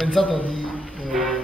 pensato di eh,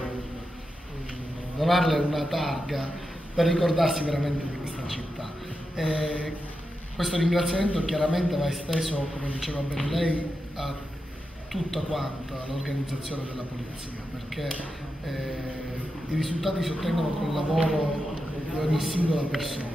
donarle una targa per ricordarsi veramente di questa città. E questo ringraziamento chiaramente va esteso, come diceva bene lei, a tutta quanta l'organizzazione della polizia, perché eh, i risultati si ottengono con il lavoro di ogni singola persona,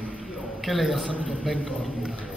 che lei ha saputo ben coordinare.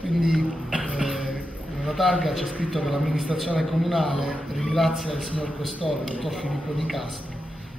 Quindi eh, nella targa c'è scritto che l'amministrazione comunale ringrazia il signor Questore, il dottor Filippo Di Castro,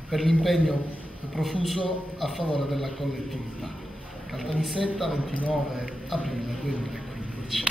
per l'impegno profuso a favore della collettività. Caltanissetta, 29 aprile 2015.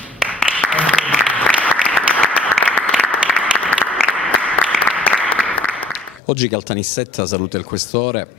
Oggi Caltanissetta saluta il Questore,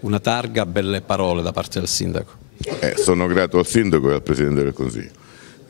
una targa, belle parole da parte del Sindaco. Eh, sono grato al Sindaco e al Presidente del Consiglio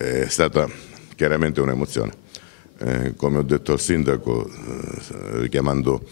è stata chiaramente un'emozione. Eh, come ho detto al Sindaco, eh, richiamando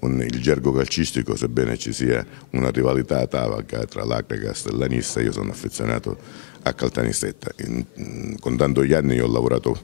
un, il gergo calcistico, sebbene ci sia una rivalità atavaca tra l'Acregast e l'Anissa, io sono affezionato a Caltanissetta. In, in, contando gli anni io ho lavorato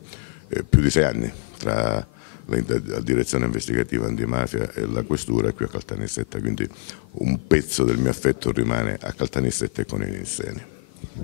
eh, più di sei anni tra la direzione investigativa antimafia e la questura qui a Caltanissetta, quindi un pezzo del mio affetto rimane a Caltanissetta e con i Nisseni.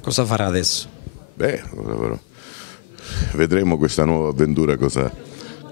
Cosa farà adesso? Beh, vedremo questa nuova avventura cosa,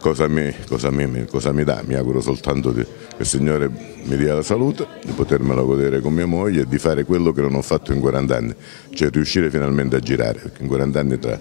cosa, mi, cosa, mi, cosa mi, dà. Mi auguro soltanto che il Signore mi dia la salute, di potermela godere con mia moglie e di fare quello che non ho fatto in 40 anni, cioè riuscire finalmente a girare, perché in 40 anni tra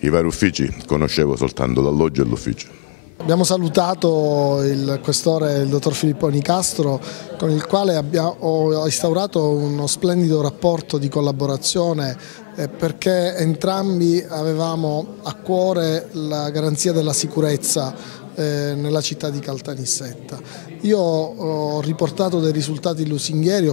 i vari uffici conoscevo soltanto l'alloggio e l'ufficio. Abbiamo salutato il questore, il dottor Filippo Nicastro, con il quale abbiamo, ho instaurato uno splendido rapporto di collaborazione eh, perché entrambi avevamo a cuore la garanzia della sicurezza eh, nella città di Caltanissetta. Io ho riportato dei risultati lusinghieri, ho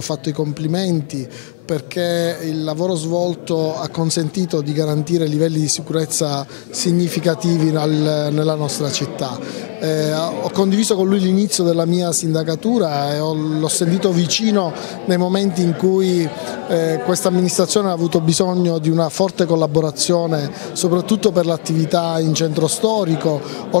fatto i complimenti perché il lavoro svolto ha consentito di garantire livelli di sicurezza significativi nella nostra città. Eh, ho condiviso con lui l'inizio della mia sindacatura e l'ho sentito vicino nei momenti in cui eh, questa amministrazione ha avuto bisogno di una forte collaborazione soprattutto per l'attività in centro storico o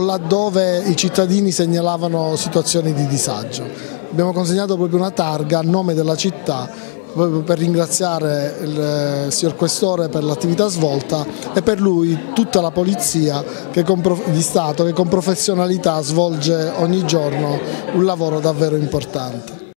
laddove i cittadini segnalavano situazioni di disagio. Abbiamo consegnato proprio una targa a nome della città per ringraziare il signor Questore per l'attività svolta e per lui tutta la Polizia di Stato che con professionalità svolge ogni giorno un lavoro davvero importante.